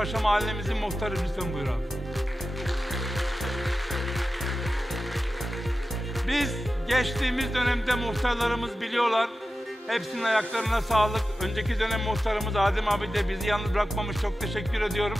Paşa mahallemizin muhtarı lütfen buyur abi. Biz geçtiğimiz dönemde muhtarlarımız biliyorlar. Hepsinin ayaklarına sağlık. Önceki dönem muhtarımız Adem abi de bizi yalnız bırakmamış. Çok teşekkür ediyorum.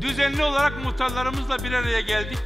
Düzenli olarak muhtarlarımızla bir araya geldik.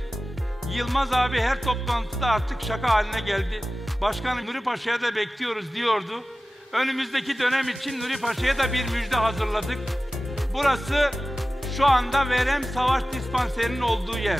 Yılmaz abi her toplantıda artık şaka haline geldi. Başkanım Nuri Paşa'ya da bekliyoruz diyordu. Önümüzdeki dönem için Nuri Paşa'ya da bir müjde hazırladık. Burası şu anda Verem Savaş Dispanserinin olduğu yer.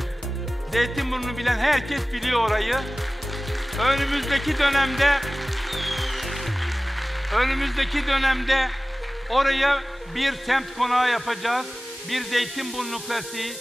Zeytinburnu bilen herkes biliyor orayı. Önümüzdeki dönemde önümüzdeki dönemde oraya bir semt konağı yapacağız. Bir Zeytinburnu klasiği,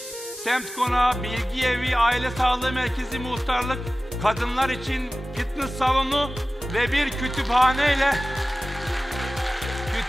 semt konağı, bilgi evi, aile sağlığı merkezi muhtarlık, kadınlar için fitness salonu ve bir kütüphane ile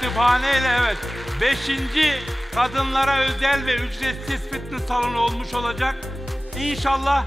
kütüphane ile evet beşinci kadınlara özel ve ücretsiz fitness salonu olmuş olacak. İnşallah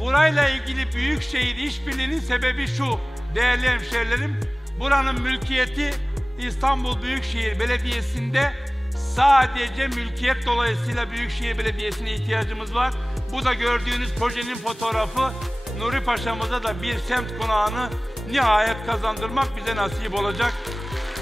burayla ilgili Büyükşehir işbirliğinin sebebi şu değerli hemşehrilerim. Buranın mülkiyeti İstanbul Büyükşehir Belediyesi'nde sadece mülkiyet dolayısıyla Büyükşehir Belediyesi'ne ihtiyacımız var. Bu da gördüğünüz projenin fotoğrafı Nuri Paşa'mıza da bir semt konağını nihayet kazandırmak bize nasip olacak.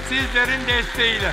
Sizlerin desteğiyle.